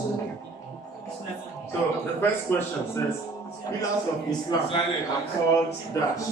So the first question says, pillars of Islam are called dash. A.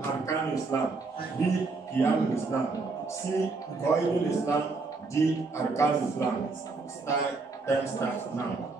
Arkan Islam. B. Qiyam Islam. C. Qaidul Islam. D. Arkan Islam. Start, time starts now.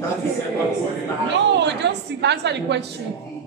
That is second question. No, just answer the question.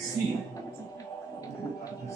C.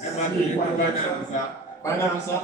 Everybody, everybody answer. Final answer?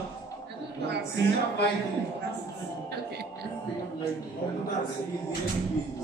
C. Okay.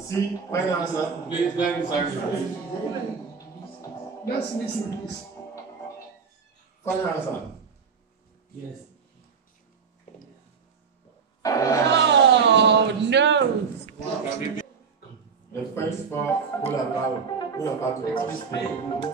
C. Final answer? Please let me sacrifice. Let's listen, please. Final answer? Yes. Oh no. The first four will about will about to explain. Uh,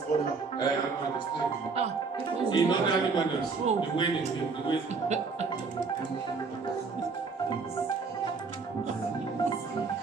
I don't understand. Ah. In other animals, Oh. the way they do, the way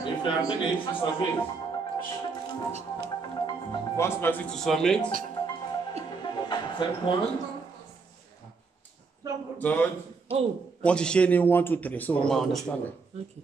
If you are finished, you submit. First person to submit. Second. Third. Oh. wọ́n ti ṣe ní one two three so wọ́n máa understand it. Okay.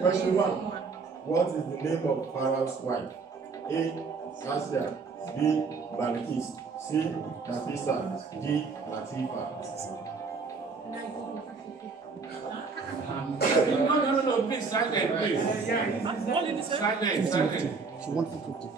Question one. What is the name of Pharaoh's wife? A. Asia. B. Balkis. C. Nafisa. D. Latifa. No, no, no, no, please, silent, please. You say? Silent, silent. she want to fifty.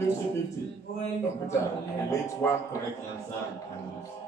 50-50. Computer, relate one correct answer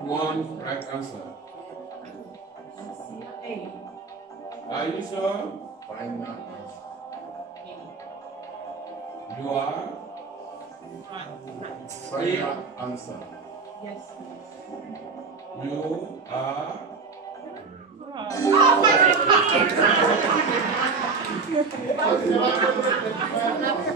One right answer. Are you sure? final answer. You are? Final answer. Yes. You are? No.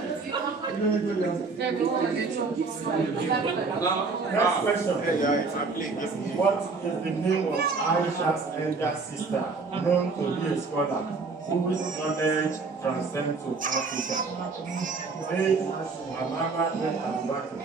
Next question. What is the name of Aisha's elder sister, known to be a scholar, whose knowledge transcends to Africa? A. Amama bin Abubakar.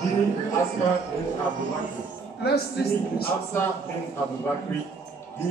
B. Asma bin Abubakar. Let's listen. Hafsa bin Abubakar. D.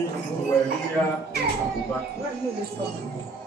Juwairiya bin Abubakar.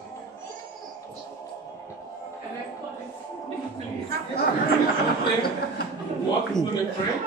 What people they pray?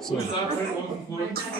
So is that prayer what people?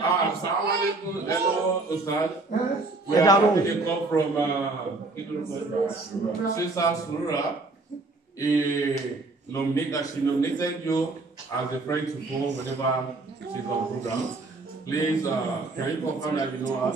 Ah, Assalamu. Hello, Ustad. Are from uh, Surura. He nominated, she nominated you as a friend to go whenever she's on program. Please, uh, can you confirm that you know her?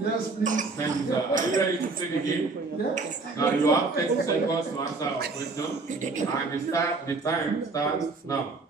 Yes, please. Thank you, sir. Are you ready to play the game? Yes. Now you have 30 seconds to answer our question, and the start, the time starts now.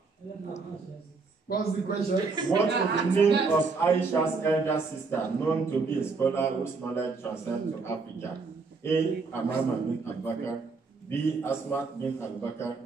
What's the question? What is the name of Aisha's elder sister, known to be a scholar whose knowledge transcends to Africa? A. Amama bin Abubakar. B. Asma bin Abubakar.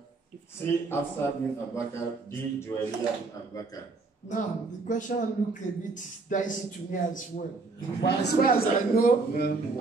C. Afsa bin Abubakar. D. Juwairiya bin Abubakar. Now, the question look a bit dicey to me as well. But as far as I know,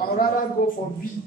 I'd rather go for B.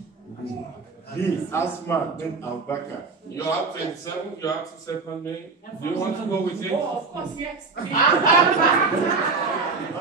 B. Asma bin Abubakar. You have 27, you have two seconds, man. Do you want to go with it? Oh, of course, yes. One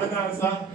answer.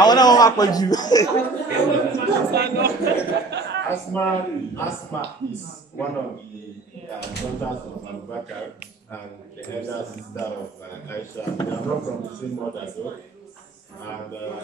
Àwọn náà wọ́n máa pọ̀ jù. Asma, Asma is one of the uh, daughters of Abubakar and the elder sister of uh, Aisha. They are not from the same mother though. And uh,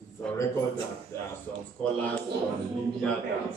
it's on record that there are some scholars from Libya that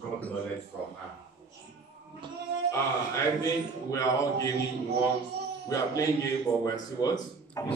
got knowledge from her. Uh, I think we are all gaining one. We are playing game, but we're still what? Next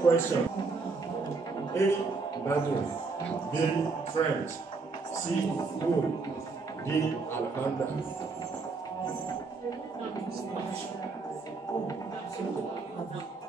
question. A. Bedouin. B. French. C. Wood. D. Alexander.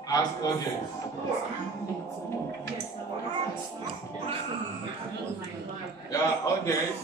Ask audience. Yeah, audience,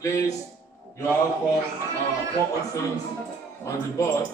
please, you have four, uh, four options on the board,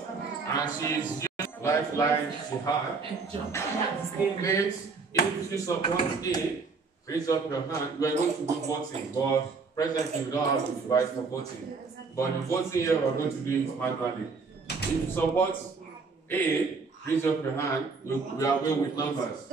and she she's using lifeline she had. Please, if you support A, raise up your hand. We are going to do voting, but presently we don't have a device for voting. But the voting here, we're going to do it manually. If you support A, raise up your hand. We, we are going with numbers.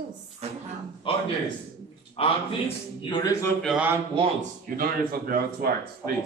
Oh, Audience, and please, you raise up your hand once. You don't raise up your hand twice, please.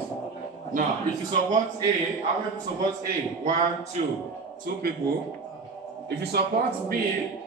Now, if you support A, how many people support A? One, two. Two people. If you support B,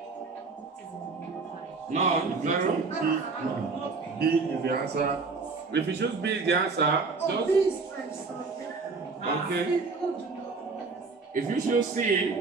none, zero. B is the answer. If you choose B is the answer, just okay. If you choose C,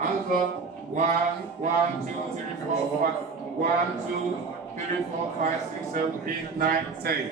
answer one, one, two, three, four, five, one, two, three, four, five, six, seven, eight, nine, ten.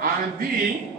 And D,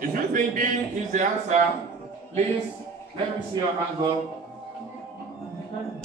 if you think D is the answer, please let me see your hands up.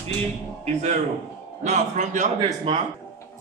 D is zero. Now, from the audience, ma'am,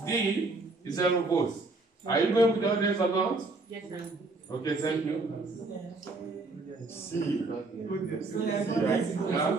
D is zero votes. Are you going with the audience or not? Yes, sir. Okay, thank you. C. C. Yeah.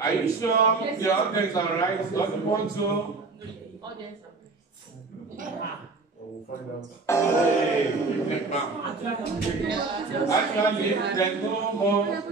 Are you sure the audience are right? Don't you want to? Audience. Hey, ma'am. Actually, there's no more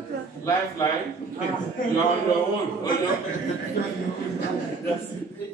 lifeline. You are on your own. Oh, yeah.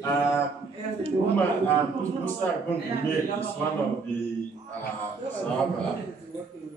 Uh, Umar uh, Musa ibn is one of the uh, Sahaba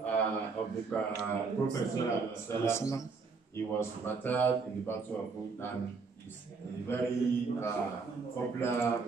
uh, of the uh, Prophet Sallallahu Alaihi He was martyred in the Battle of Uhud and is a very uh, popular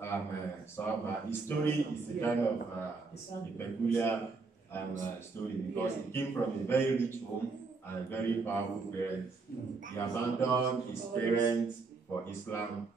um, uh, Sahaba. His story is a kind of uh, a peculiar um, uh, story because he came from a very rich home and very powerful parents. He abandoned his parents for Islam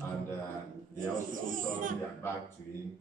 and uh, they also turned their back to him.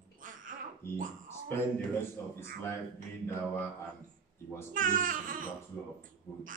He spent the rest of his life doing dawah and he was killed in the of Uhud.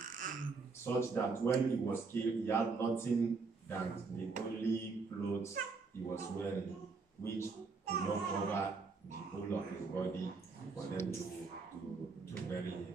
Such that when he was killed, he had nothing than the only clothes he was wearing, which could not cover the whole of his body for them to, to, to bury him.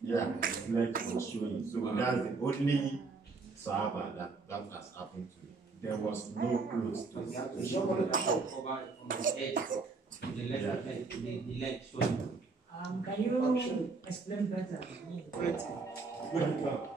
Yeah, his leg was showing. So that's the only Sahaba that that has happened to. There was no clothes to, to show. Um, can you explain better?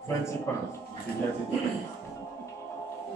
20 pounds if you get it.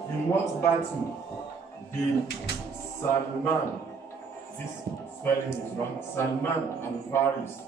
In what battle did Salman, this spelling is wrong, Salman al-Faris,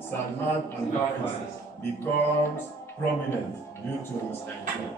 Salman al-Faris becomes prominent due to his idea?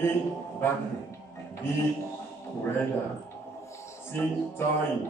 A. Badr, B. Qurayza, C. Taif,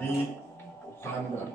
D. Khandaq.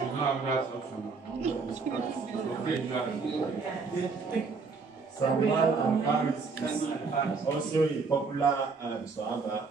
You you and Faris is also a popular um, Sahaba,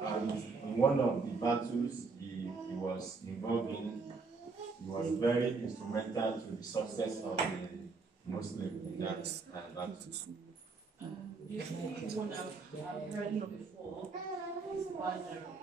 and in one of the battles he, he was involved in, he was very instrumental to the success of the Muslim in that uh, battle. I've heard before is.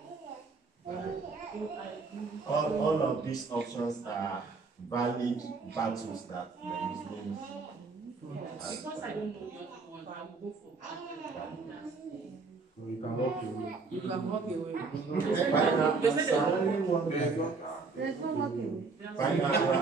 All, all of these options are valid battles that the Muslims Because I don't know the other one, I will go for. You can walk away. You can walk away. Final They said answer. there's Final answer.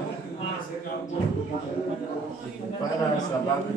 Final answer, Babu.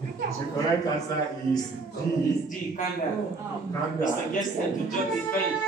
The correct answer is D. D, Khandaq. Khandaq. Suggested to jump the fence.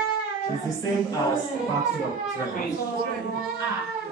It's the same as party of friends.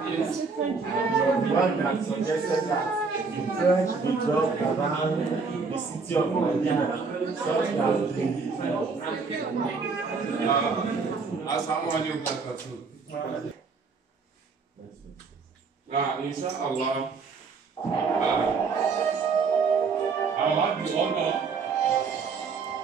Yes. You're the one that suggested that the church be dropped around the city of Medina such that the Uh, Assalamu alaikum barakatuh. Now, inshallah, uh, I'll have the honor,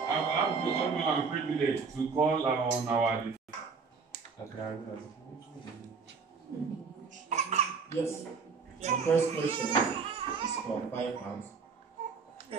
I'll have the honor and privilege to call on our Yes. The first question is for five pounds.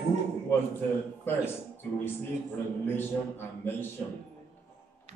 Who was the first to receive revelation and mention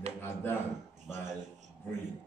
the Adhan by dream?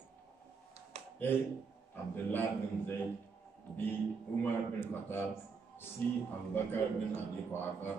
A. Abdullah bin Zayd. B. Umar bin Khattab. C. Abu Bakr bin Abi Quhafa.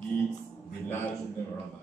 D. Bilal bin Rabah.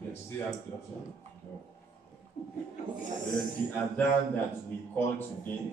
Yes, see after that. The, the Adhan that we call today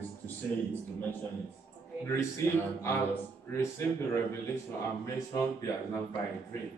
is to say it, to mention it. Receive And was- receive the revelation and mention the exam by a dream.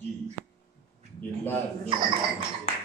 D. Bilal bin Rabah.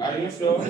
Are you sure?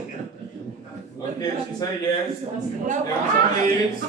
Okay, she said yes. The answer is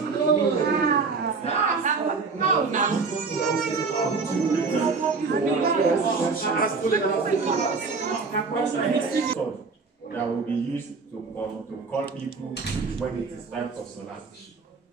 that will be used to call, to call people when it is time for Salah.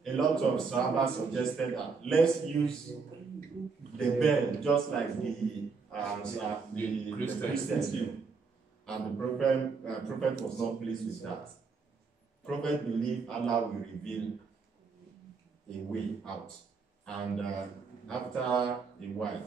A lot of Sahaba suggested that let's use the bell just like the, um, uh, the, the Christians. Do. And the prophet, uh, prophet was not pleased with that. Prophet believed Allah will reveal a way out. And uh, after a while,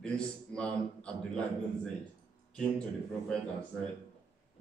this man, Abdullah bin Zayd, came to the prophet and said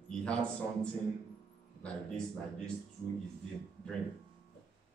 he had something like this, like this through his dream- dream.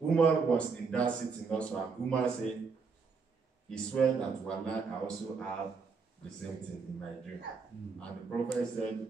Umar was in that sitting also, and Umar said, he swear that Wallah, I also have the same thing in my dream. And the prophet said,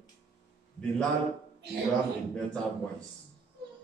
Bilal, you have a better voice.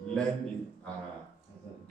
Learn the uh,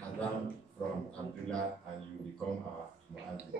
Adhan from Abdullah, and you become our Muazzin.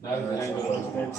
that's the end of it.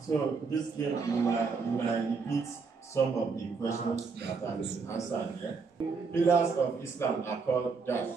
So this game, you might, you might repeat some of the questions that have been answered here. Pillars of Islam are called dash.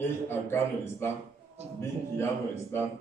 A. Arkanul Islam. B. Qiyamul Islam.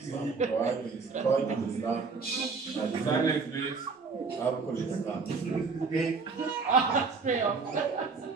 C. Qawaidul Islam. Qawaidul Islam. And D. Silence, please. Arkul Islam.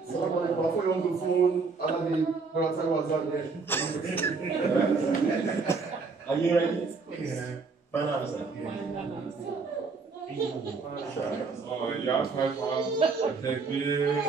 Somebody before you on the phone, and then when I tell you what's done there. Are you ready? Final answer. You. Thank you.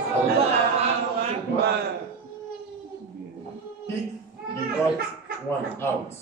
Pick the odd one out.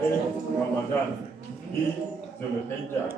A. Ramadan. B. Zulhijjah.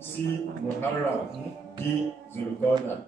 C. Muharram. D. Zulqa'dah.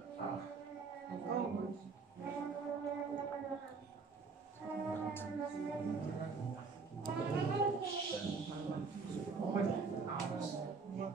There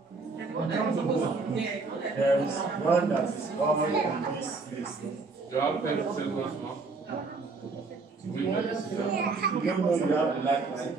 is one that is all in this list. We know this is a- You know you have the lifeline.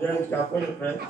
Yeah, you can phone a friend.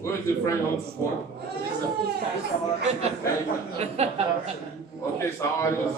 Who is the friend on the phone? Okay, so how are you?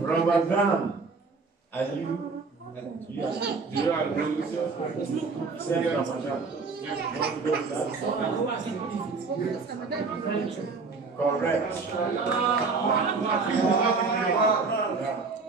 Ramadan. Are you? Do you agree with you? Say Ramadan. Correct.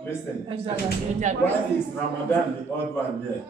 Listen. Why is Ramadan the odd one here?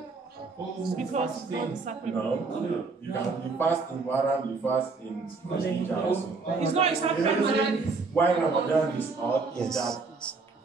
Because it's not sacred. No. You can you fast in Muharram, you fast in Hijjah also. It's not a sacred Ramadan. Why Ramadan is odd is that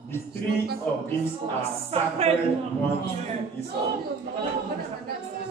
The three of these are sacred ones in Islam.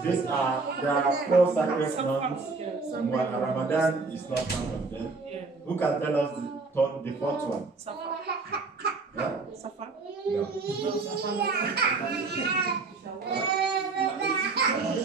These are there are four sacred months. Well, Ramadan is not one of them. Who can tell us the third, the fourth one? Yeah? No.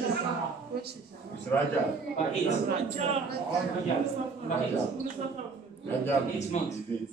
It's Rajab. Rajab is the date.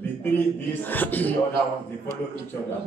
The three, these three other ones, they follow each other.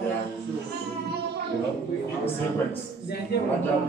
They are, you know, sequence. Rajab.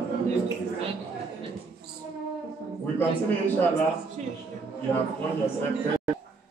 We continue, inshallah. You have won yourself.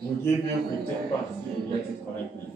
We'll give you 15 pounds if you get it correctly.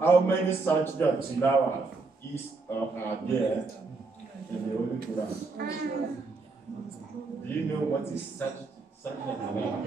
How many sajda tilawa is uh, there in the Holy Quran? Do you know what is sajda? Sajda tilawa.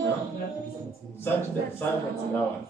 No? Sajda, sajda tilawa.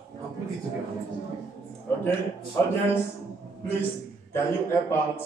Okay, audience, please, can you help out?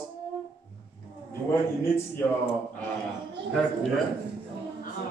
The one it needs your uh, help here.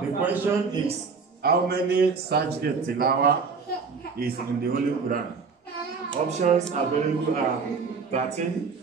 The question is, how many sajda tilawa is in the Holy Quran? Options available are 13.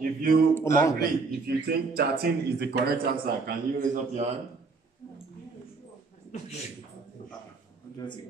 If you oh, agree, if you think 13 is the correct answer, can you raise up your hand? A is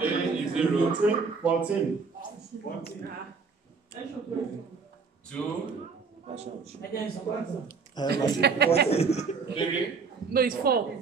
If zero, you think 14, two, three, No, it's four.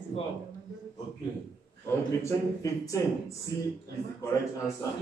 okay. Or if 15, C is the correct answer.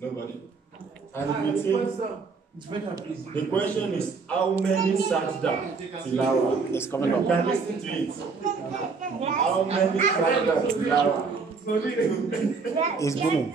Nobody? And if you think The question is how many sajda tilawa? It's coming You up. can listen to it. How many sajda tilawa? It's booming.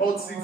All six.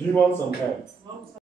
Do you want some help?